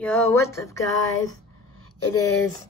Yo, what's up, guys? It is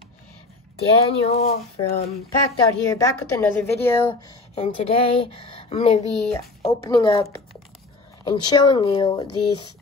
Daniel from Packed Out here, back with another video. And today, I'm going to be opening up and showing you these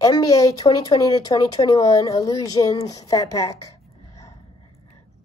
NBA 2020 to 2021 Illusions Fat Pack.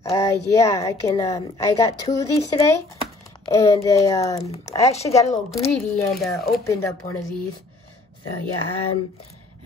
Uh, yeah, I can, um, I got two of these today. And they, um, I actually got a little greedy and uh, opened up one of these. So, yeah, I'm...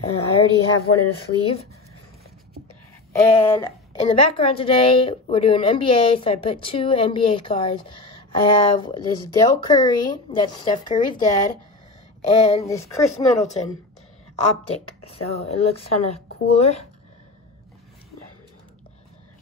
And I already have one in a sleeve. And in the background today, we're doing NBA, so I put two NBA cards. I have this Dell Curry, that's Steph Curry's dad, and this Khris Middleton optic. So it looks kind of cooler.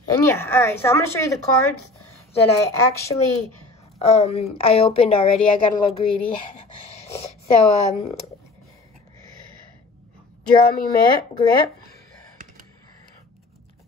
And yeah, all right, so I'm going to show you the cards that I actually, um, I opened already. I got a little greedy. So, um, Matt Grant,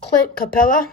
Clint Capela,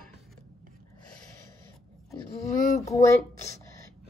Lou Gwent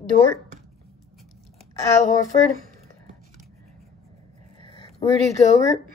Dort, Al Horford, Rudy Gobert,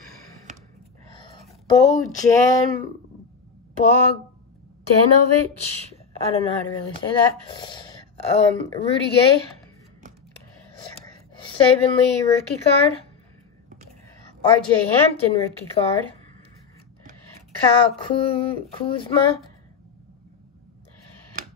Bojan Bogdanovic, I don't know how to really say that, um, Rudy Gay, Saben Lee rookie card, RJ Hampton rookie card. Kyle Kuzma.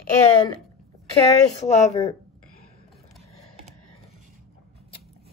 And Caris LeVert.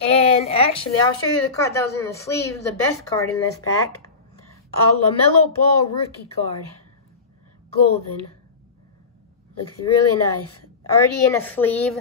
And actually, I'll show you the card that was in the sleeve, the best card in this pack. A LaMelo Ball rookie card. Golden. Looks really nice. Already in a sleeve.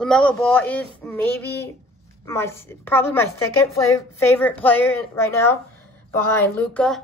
LaMelo Ball is maybe my probably my second favorite player right now behind Luka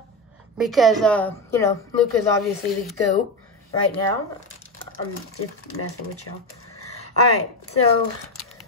because uh, you know Luka's obviously the goat right now. I'm just messing with y'all. All right, so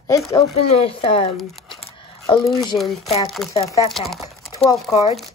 let's open this um, illusion pack, this uh, fat pack, 12 cards.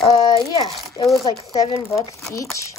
Uh, yeah, it was like seven bucks each.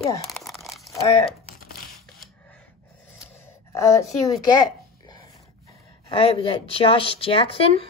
Yeah. All right. Uh, let's see what we get. All right, we got Josh Jackson.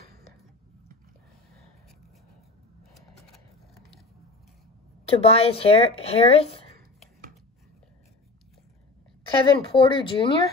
Tobias Harris. Kevin Porter Jr.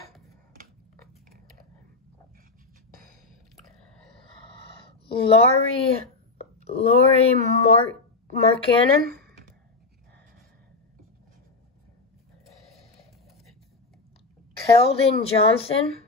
Laurie, Lauri Mark, Markkanen. Keldon Johnson.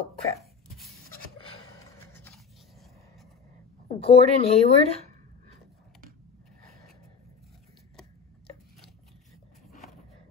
Oh, crap. Gordon Hayward.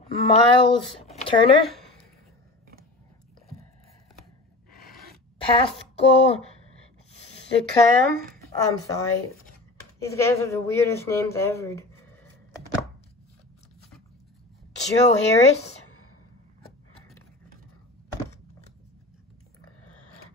Myles Turner. Pascal Siakam. I'm sorry. These guys are the weirdest names ever. Joe Harris.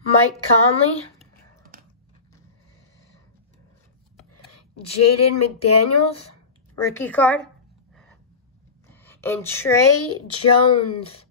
Mike Conley, Jaden McDaniels, rookie card, and Tre Jones,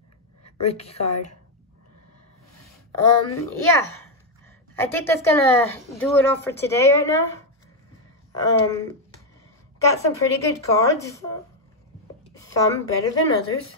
rookie card. Um, yeah, I think that's gonna do it all for today right now. Um, got some pretty good cards, some better than others,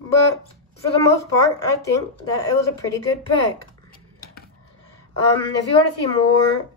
but for the most part, I think that it was a pretty good pick. Um, if you want to see more,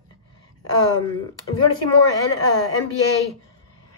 um, if you want to see more N uh, NBA,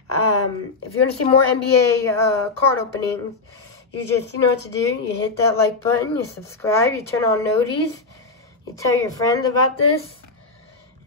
um, if you want to see more NBA uh, card openings, you just, you know what to do. You hit that like button, you subscribe, you turn on noties, you tell your friends about this,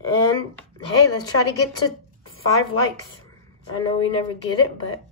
and hey, let's try to get to five likes. I know we never get it, but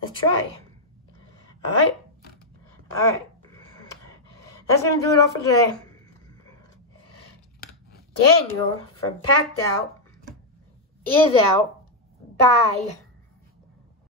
let's try. All right. All right. That's going to do it all for today. Daniel from Packed Out is out. Bye.